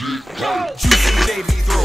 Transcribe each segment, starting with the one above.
Juicy baby throw.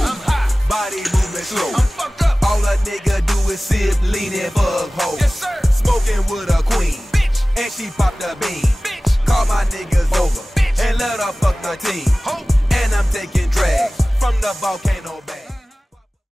Body moving slow. I'm fucked up. All a nigga do is sip, lean and bug hoe. Yes, sir. Smoking with a queen. Bitch. And she popped a bean. Bitch. Call my niggas over. Bitch. And let her fuck the team. Ho. And I'm taking drags from the volcano bag.